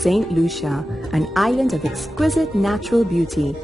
St. Lucia, an island of exquisite natural beauty.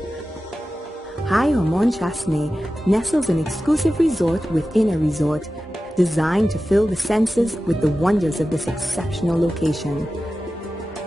High Hormone Chasne nestles an exclusive resort within a resort, designed to fill the senses with the wonders of this exceptional location.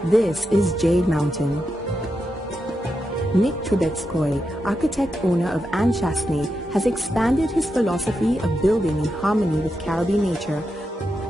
This is Jade Mountain. Nick Troubetzkoy, architect owner of Anse Chastanet, has expanded his philosophy of building in harmony with Caribbean nature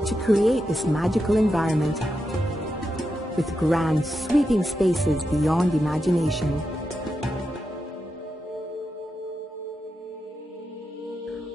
to create this magical environment with grand, sweeping spaces beyond imagination.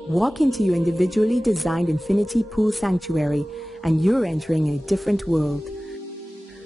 Walk into your individually designed infinity pool sanctuary and you're entering a different world.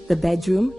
The bedroom,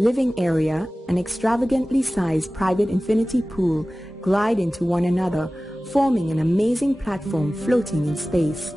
living area, and extravagantly sized private infinity pool glide into one another, forming an amazing platform floating in space.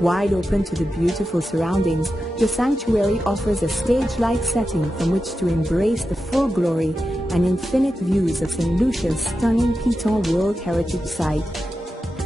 Wide open to the beautiful surroundings, the sanctuary offers a stage-like setting from which to embrace the full glory and infinite views of St. Lucia's stunning Piton World Heritage Site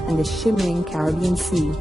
and the shimmering Caribbean Sea.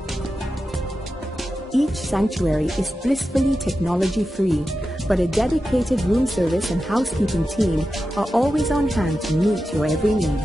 Each sanctuary is blissfully technology-free, but a dedicated room service and housekeeping team are always on hand to meet your every need.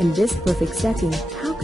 In this perfect setting,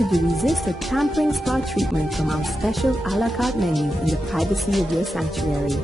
you resist a pampering spa treatment from our special a la carte menu in the privacy of your sanctuary?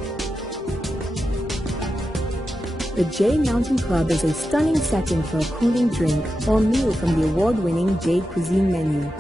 The Jade Mountain Club is a stunning setting for a cooling drink or meal from the award-winning Jade Cuisine menu.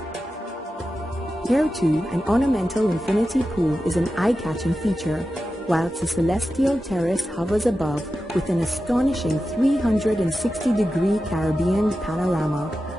Here too, an ornamental infinity pool is an eye-catching feature whilst the celestial terrace hovers above with an astonishing 360-degree Caribbean panorama,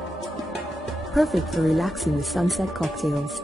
perfect for relaxing with sunset cocktails.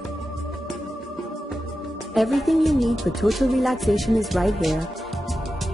Everything you need for total relaxation is right here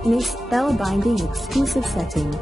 in a spellbinding exclusive setting.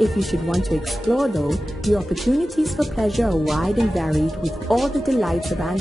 If you should want to explore though, the opportunities for pleasure are wide and varied with all the delights of Anne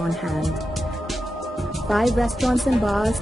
on hand. Five restaurants and bars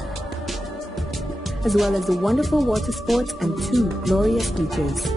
as well as the wonderful water sports and two glorious beaches.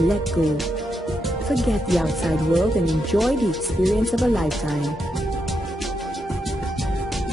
Let go. Forget the outside world and enjoy the experience of a lifetime.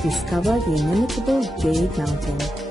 Discover the inimitable Jade Mountain.